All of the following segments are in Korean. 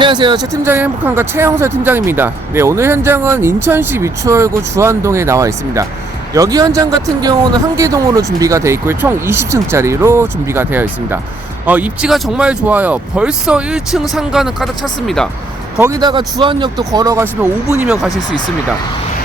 안녕하세요. 최 팀장의 행복한가 최영설 팀장입니다. 네, 오늘 현장은 인천시 미추홀구 주안동에 나와 있습니다. 여기 현장 같은 경우는 한 개동으로 준비가 되어 있고요. 총 20층짜리로 준비가 되어 있습니다. 어, 입지가 정말 좋아요. 벌써 1층 상가는 가득 찼습니다. 거기다가 주안역도 걸어가시면 5분이면 가실 수 있습니다.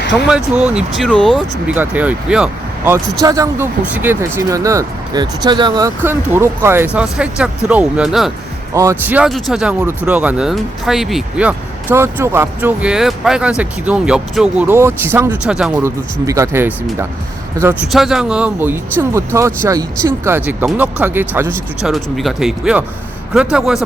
정말 좋은 입지로 준비가 되어 있고요. 어, 주차장도 보시게 되시면은 네, 주차장은 큰 도로가에서 살짝 들어오면은 어, 지하 주차장으로 들어가는 타입이 있고요. 저쪽 앞쪽에 빨간색 기둥 옆쪽으로 지상 주차장으로도 준비가 되어 있습니다. 그래서 주차장은 뭐 2층부터 지하 2층까지 넉넉하게 자주식 주차로 준비가 되어 있고요. 그렇다고 해서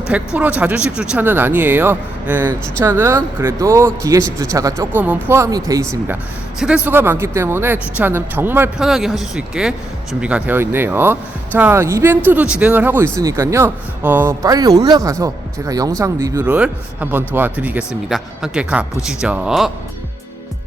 100% 자주식 주차는 아니에요. 예, 주차는 그래도 기계식 주차가 조금은 포함이 되어 있습니다. 세대수가 많기 때문에 주차는 정말 편하게 하실 수 있게 준비가 되어 있네요. 자, 이벤트도 진행을 하고 있으니까요. 어, 빨리 올라가서 제가 영상 리뷰를 한번 도와드리겠습니다. 함께 가 보시죠.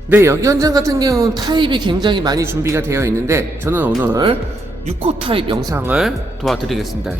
네, 여기 현장 같은 경우는 타입이 굉장히 많이 준비가 되어 있는데 저는 오늘 6호 타입 영상을 도와드리겠습니다.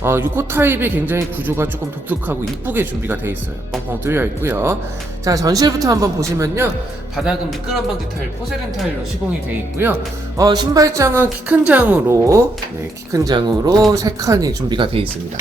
어, 6호 타입이 굉장히 구조가 조금 독특하고 이쁘게 준비가 되어 있어요. 뻥뻥 뚫려 있고요. 자, 전실부터 한번 보시면요. 바닥은 미끄럼 방지 타일, 포세린 타일로 시공이 되어 있고요. 어, 신발장은 키 큰 장으로, 네, 키 큰 장으로 3칸이 준비가 되어 있습니다.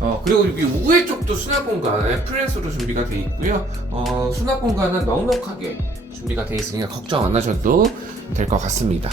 어, 그리고 여기 우회 쪽도 수납 공간, 프레스로 준비가 되어 있고요. 어, 수납 공간은 넉넉하게 준비가 되어 있으니까 걱정 안 하셔도 될 것 같습니다.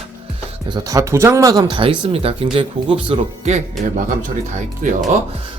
그래서 다 도장 마감 다 있습니다. 굉장히 고급스럽게 예, 마감 처리 다 있고요.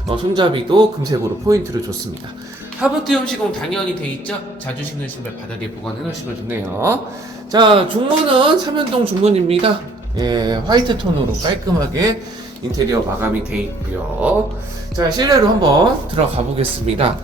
어, 손잡이도 금색으로 포인트를 줬습니다. 하부티움 시공 당연히 돼 있죠. 자주 신는 신발 바닥에 보관해 놓으시면 좋네요. 자 중문은 삼연동 중문입니다. 예, 화이트 톤으로 깔끔하게 인테리어 마감이 돼 있고요. 자 실내로 한번 들어가 보겠습니다.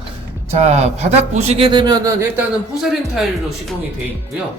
자 바닥 보시게 되면은 일단은 포세린 타일로 시공이 돼 있고요.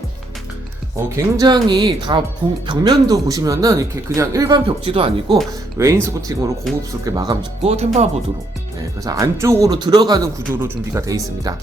어, 굉장히 다 보- 벽면도 보시면은 이렇게 그냥 일반 벽지도 아니고 웨인스코팅으로 고급스럽게 마감 짓고 템바보드로 네, 그래서 안쪽으로 들어가는 구조로 준비가 되어 있습니다.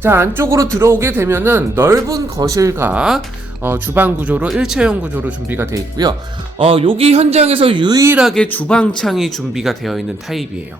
자 안쪽으로 들어오게 되면은 넓은 거실과 어, 주방 구조로 일체형 구조로 준비가 되어 있고요. 어, 여기 현장에서 유일하게 주방창이 준비가 되어 있는 타입이에요.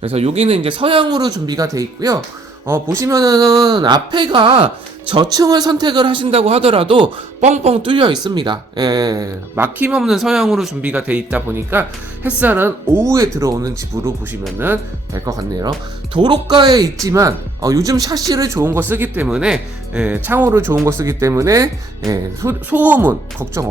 그래서 여기는 이제 서양으로 준비가 되어 있고요. 어, 보시면은 앞에가 저층을 선택을 하신다고 하더라도 뻥뻥 뚫려 있습니다. 예, 막힘없는 서양으로 준비가 돼 있다 보니까 햇살은 오후에 들어오는 집으로 보시면은 될 것 같네요. 도로가에 있지만 어, 요즘 샤시를 좋은 거 쓰기 때문에 예, 창호를 좋은 거 쓰기 때문에 예, 소, 소음은 걱정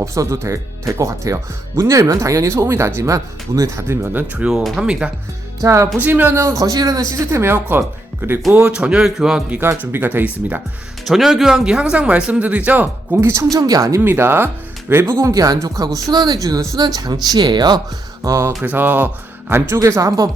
없어도 될 것 같아요. 문 열면 당연히 소음이 나지만 문을 닫으면은 조용합니다. 자 보시면은 거실에는 시스템 에어컨 그리고 전열 교환기가 준비가 되어 있습니다. 전열 교환기 항상 말씀드리죠. 공기 청정기 아닙니다. 외부 공기 안쪽하고 순환해주는 순환 장치예요. 어 그래서 안쪽에서 한번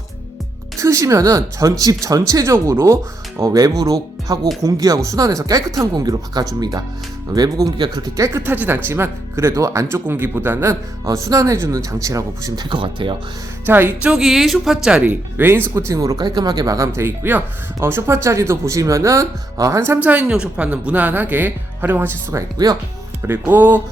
트시면은 전집 전체적으로 어, 외부로 하고 공기하고 순환해서 깨끗한 공기로 바꿔줍니다. 어, 외부 공기가 그렇게 깨끗하진 않지만 그래도 안쪽 공기보다는 어, 순환해주는 장치라고 보시면 될 것 같아요. 자 이쪽이 쇼파 자리 웨인스 코팅으로 깔끔하게 마감되어 있고요. 어, 쇼파 자리도 보시면은 어, 한 3, 4인용 쇼파는 무난하게 활용하실 수가 있고요. 그리고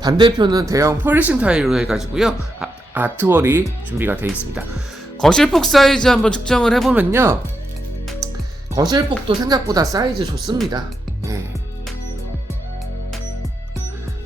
반대편은 대형 폴리싱 타일로 해가지고요. 아, 아트월이 준비가 되어 있습니다. 거실폭 사이즈 한번 측정을 해보면요. 거실폭도 생각보다 사이즈 좋습니다. 예.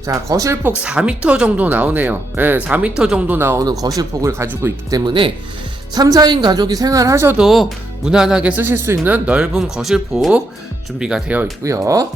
자, 거실폭 4m 정도 나오네요. 예, 4m 정도 나오는 거실폭을 가지고 있기 때문에 3, 4인 가족이 생활하셔도 무난하게 쓰실 수 있는 넓은 거실폭 준비가 되어 있고요.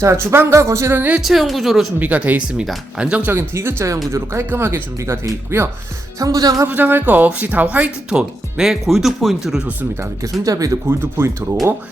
자, 주방과 거실은 일체형 구조로 준비가 되어 있습니다. 안정적인 디귿자형 구조로 깔끔하게 준비가 되어 있고요. 상부장, 하부장 할 거 없이 다 화이트 톤의 골드 포인트로 줬습니다. 이렇게 손잡이도 골드 포인트로.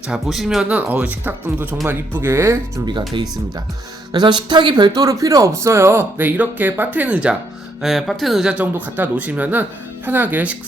자, 보시면은 어, 식탁 등도 정말 이쁘게 준비가 되어 있습니다. 그래서 식탁이 별도로 필요 없어요. 네, 이렇게 바텐 의자, 네, 바텐 의자 정도 갖다 놓으시면은 편하게 식,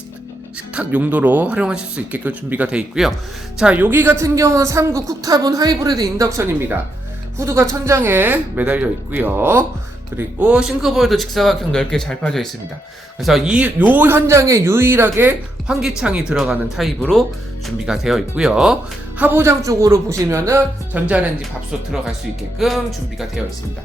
식탁 용도로 활용하실 수 있게끔 준비가 되어 있고요. 자, 여기 같은 경우는 3구 쿡탑은 하이브리드 인덕션입니다. 후드가 천장에 매달려 있고요. 그리고 싱크볼도 직사각형 넓게 잘 빠져 있습니다. 그래서 이 요 현장에 유일하게 환기창이 들어가는 타입으로 준비가 되어 있고요. 하부장 쪽으로 보시면은 전자레인지 밥솥 들어갈 수 있게끔 준비가 되어 있습니다.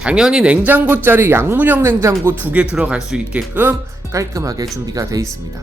당연히 냉장고 짜리 양문형 냉장고 두 개 들어갈 수 있게끔 깔끔하게 준비가 되어 있습니다.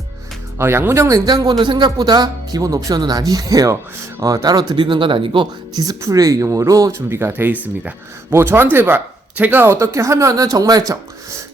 어, 양문형 냉장고는 생각보다 기본 옵션은 아니에요. 어, 따로 드리는 건 아니고 디스플레이용으로 준비가 되어 있습니다. 뭐 저한테 마, 제가 어떻게 하면은 정말 저,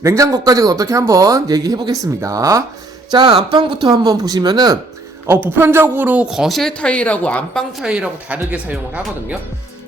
냉장고까지는 어떻게 한번 얘기해 보겠습니다. 자 안방부터 한번 보시면은 어, 보편적으로 거실 타일하고 안방 타일하고 다르게 사용을 하거든요.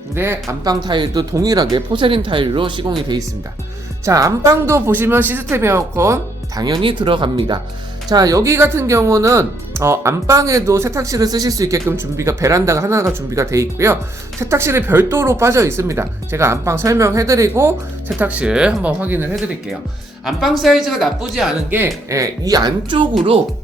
근데 안방 타일도 동일하게 포세린 타일로 시공이 되어 있습니다. 자 안방도 보시면 시스템 에어컨 당연히 들어갑니다. 자 여기 같은 경우는 어, 안방에도 세탁실을 쓰실 수 있게끔 준비가 베란다가 하나가 준비가 되어 있고요 세탁실이 별도로 빠져 있습니다 제가 안방 설명해드리고 세탁실 한번 확인을 해드릴게요 안방 사이즈가 나쁘지 않은 게 이 안쪽으로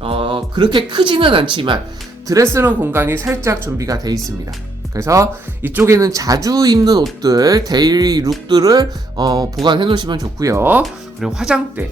어, 그렇게 크지는 않지만 드레스룸 공간이 살짝 준비가 되어 있습니다 그래서 이쪽에는 자주 입는 옷들, 데일리 룩들을 어, 보관해 놓으시면 좋고요. 그리고 화장대.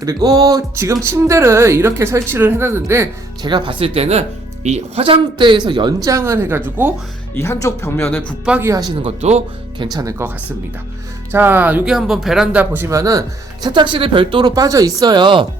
그리고 지금 침대를 이렇게 설치를 해놨는데 제가 봤을 때는 이 화장대에서 연장을 해가지고 이 한쪽 벽면을 붙박이 하시는 것도 괜찮을 것 같습니다. 자, 여기 한번 베란다 보시면은 세탁실이 별도로 빠져 있어요.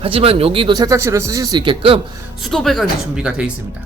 하지만 여기도 세탁실을 쓰실 수 있게끔 수도 배관이 준비가 되어 있습니다.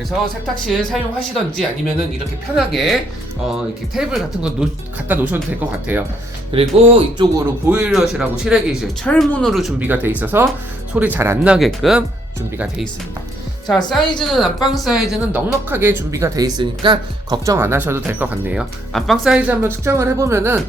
그래서 세탁실 사용하시던지 아니면은 이렇게 편하게 어 이렇게 테이블 같은 거 놓, 갖다 놓으셔도 될 것 같아요. 그리고 이쪽으로 보일러실하고 실외기실 철문으로 준비가 돼 있어서 소리 잘 안 나게끔 준비가 돼 있습니다. 자 사이즈는 안방 사이즈는 넉넉하게 준비가 돼 있으니까 걱정 안 하셔도 될 것 같네요. 안방 사이즈 한번 측정을 해보면은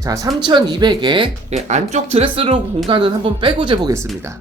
자 3200에 예, 안쪽 드레스룸 공간은 한번 빼고 재보겠습니다.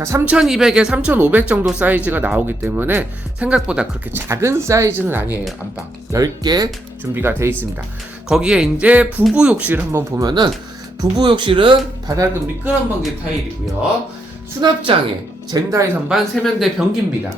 자, 3200에 3500 정도 사이즈가 나오기 때문에 생각보다 그렇게 작은 사이즈는 아니에요. 안방. 10개 준비가 되어 있습니다. 거기에 이제 부부 욕실 한번 보면은 부부 욕실은 바닥은 미끄럼 방지 타일이고요. 수납장에 젠다이 선반 세면대 변기입니다.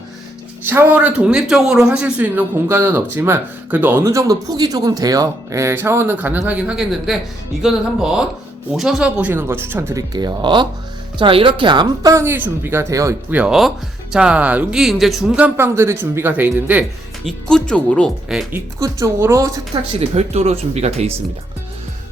샤워를 독립적으로 하실 수 있는 공간은 없지만 그래도 어느 정도 폭이 조금 돼요. 예, 샤워는 가능하긴 하겠는데 이거는 한번 오셔서 보시는 거 추천드릴게요. 자 이렇게 안방이 준비가 되어 있고요. 자 여기 이제 중간 방들이 준비가 되어 있는데 입구 쪽으로 예, 입구 쪽으로 세탁실이 별도로 준비가 되어 있습니다.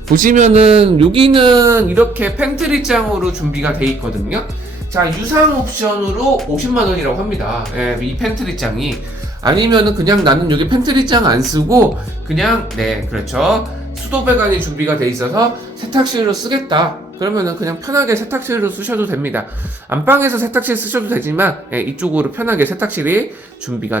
보시면은 여기는 이렇게 팬트리장으로 준비가 되어 있거든요. 자 유상 옵션으로 50만원이라고 합니다. 예, 이 팬트리장이. 아니면은 그냥 나는 여기 팬트리장 안 쓰고 그냥 네 그렇죠. 수도 배관이 준비가 돼 있어서 세탁실로 쓰겠다 그러면은 그냥 편하게 세탁실로 쓰셔도 됩니다. 안방에서 세탁실 쓰셔도 되지만 예, 이쪽으로 편하게 세탁실이 준비가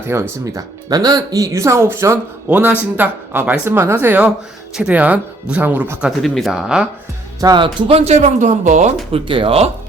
되어 있습니다. 나는 이 유상 옵션 원하신다. 아, 말씀만 하세요. 최대한 무상으로 바꿔드립니다. 자, 두 번째 방도 한번 볼게요.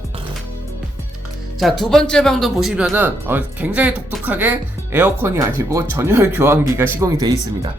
자, 두 번째 방도 보시면은 어, 굉장히 독특하게 에어컨이 아니고 전열 교환기가 시공이 되어 있습니다.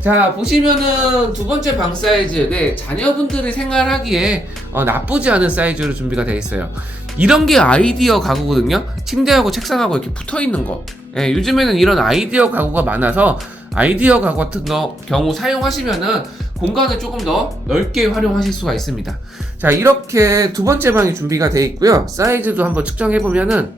자 보시면은 두 번째 방 사이즈 네 자녀분들이 생활하기에 어, 나쁘지 않은 사이즈로 준비가 되어 있어요. 이런 게 아이디어 가구거든요. 침대하고 책상하고 이렇게 붙어 있는 거. 예, 요즘에는 이런 아이디어 가구가 많아서 아이디어 가구 같은 거 경우 사용하시면은 공간을 조금 더 넓게 활용하실 수가 있습니다. 자 이렇게 두 번째 방이 준비가 되어 있고요. 사이즈도 한번 측정해 보면은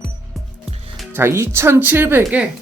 자 2700에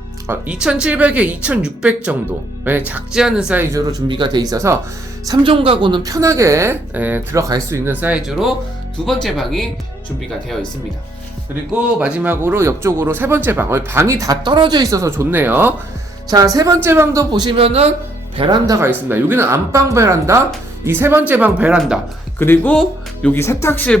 어, 2700에 2600 정도 네, 작지 않은 사이즈로 준비가 돼 있어서 3종 가구는 편하게 예, 들어갈 수 있는 사이즈로 두 번째 방이 준비가 되어 있습니다. 그리고 마지막으로 옆쪽으로 세 번째 방. 어, 방이 다 떨어져 있어서 좋네요. 자, 세 번째 방도 보시면은 베란다가 있습니다. 여기는 안방 베란다, 이 세 번째 방 베란다, 그리고 여기 세탁실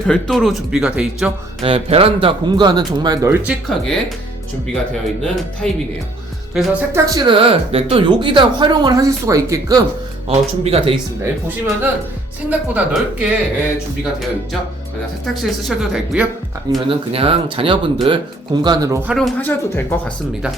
별도로 준비가 돼 있죠. 예, 베란다 공간은 정말 널찍하게 준비가 되어 있는 타입이네요. 그래서 세탁실을 네, 또 여기다 활용을 하실 수가 있게끔 어, 준비가 되어 있습니다. 여기 보시면은 생각보다 넓게 예, 준비가 되어 있죠. 그래서 세탁실 쓰셔도 되고요. 아니면은 그냥 자녀분들 공간으로 활용하셔도 될 것 같습니다.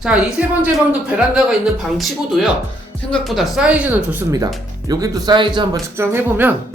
자, 이 세 번째 방도 베란다가 있는 방 치고도요. 생각보다 사이즈는 좋습니다. 여기도 사이즈 한번 측정해 보면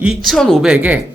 2,500에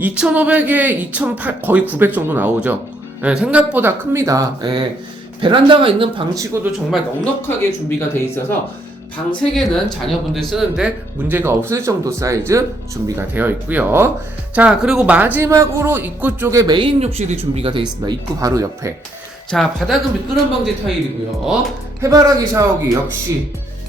2,500에 2,800 거의 900 정도 나오죠. 예, 생각보다 큽니다. 예, 베란다가 있는 방치고도 정말 넉넉하게 준비가 돼 있어서 방 3개는 자녀분들 쓰는데 문제가 없을 정도 사이즈 준비가 되어 있고요. 자, 그리고 마지막으로 입구 쪽에 메인 욕실이 준비가 되어 있습니다. 입구 바로 옆에. 자, 바닥은 미끄럼 방지 타일이고요. 해바라기 샤워기 역시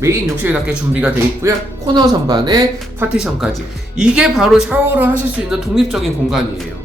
메인 욕실답게 준비가 되어 있고요. 코너 선반에 파티션까지. 이게 바로 샤워를 하실 수 있는 독립적인 공간이에요.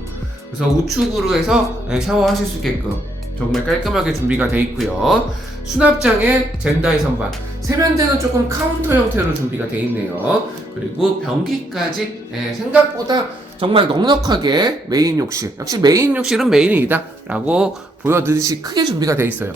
그래서 우측으로 해서 네, 샤워하실 수 있게끔 정말 깔끔하게 준비가 되어 있고요. 수납장에 젠다이 선반. 세면대는 조금 카운터 형태로 준비가 되어 있네요. 그리고 변기까지 예, 생각보다 정말 넉넉하게 메인 욕실. 역시 메인 욕실은 메인이다. 라고 보여드듯이 크게 준비가 되어 있어요.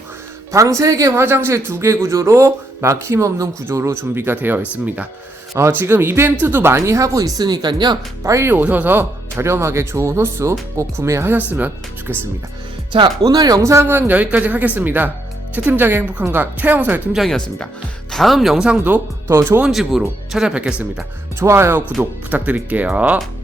방 3개, 화장실 2개 구조로 막힘없는 구조로 준비가 되어 있습니다. 어, 지금 이벤트도 많이 하고 있으니까요. 빨리 오셔서 저렴하게 좋은 호수 꼭 구매하셨으면 좋겠습니다. 자, 오늘 영상은 여기까지 하겠습니다. 최 팀장의 행복한가 최영서의 팀장이었습니다. 다음 영상도 더 좋은 집으로 찾아뵙겠습니다. 좋아요, 구독 부탁드릴게요.